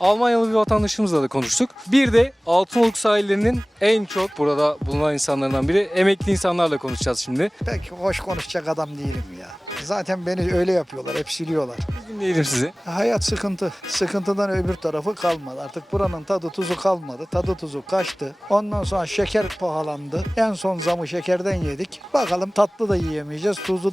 Almanyalı bir vatandaşımızla da konuştuk. Bir de Altınoluk sahillerinin en çok burada bulunan insanlardan biri. Emekli insanlarla konuşacağız şimdi. Pek hoş konuşacak adam değilim ya. Zaten beni öyle yapıyorlar, hep siliyorlar. Dinleyelim sizi. Hayat sıkıntı. Sıkıntıdan öbür tarafı kalmadı. Artık buranın tadı tuzu kalmadı. Tadı tuzu kaçtı. Ondan sonra şeker pahalandı. En son zamı şekerden yedik. Bakalım tatlı da yiyemeyeceğiz, tuzlu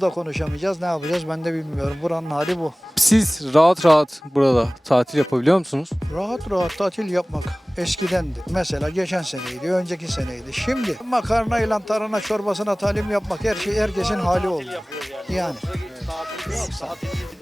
da konuşamayacağız. Ne yapacağız ben de bilmiyorum. Buranın hali bu. Siz rahat rahat burada tatil yapabiliyor musunuz? Rahat rahat tatil yapmak eskidendi. Mesela geçen seneydi, önceki seneydi. Şimdi makarnayla tarhana çorbasına talim yapmak her şey herkesin hali oldu. Yani.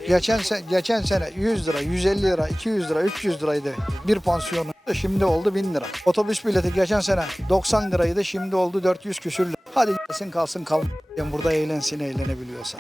Geçen sene, geçen sene 100 lira, 150 lira, 200 lira, 300 liraydı bir pansiyonu. Şimdi oldu 1000 lira. Otobüs bileti geçen sene 90 liraydı, şimdi oldu 400 küsür lira. Hadi gelsin kalsın kalmasın. Burada eğlensin eğlenebiliyorsa.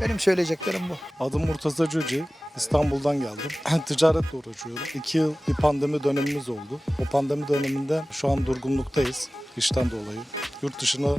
Benim söyleyeceklerim bu. Adım Murtaza Cüce. İstanbul'dan geldim. Ticaretle uğraşıyorum. İki yıl bir pandemi dönemimiz oldu. O pandemi döneminde şu an durgunluktayız işten dolayı. Yurt dışına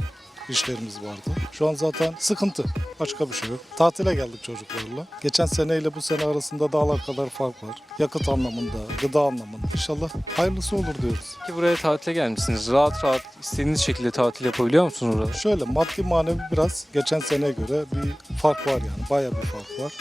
işlerimiz vardı. Şu an zaten sıkıntı. Başka bir şey yok. Tatile geldik çocuklarla. Geçen seneyle bu sene arasında dağlar kadar fark var. Yakıt anlamında, gıda anlamında. İnşallah hayırlısı olur diyoruz. Ki buraya tatile gelmişsiniz. Rahat rahat istediğiniz şekilde tatil yapabiliyor musunuz burada? Şöyle maddi manevi biraz geçen seneye göre bir fark var yani. Bayağı bir fark var.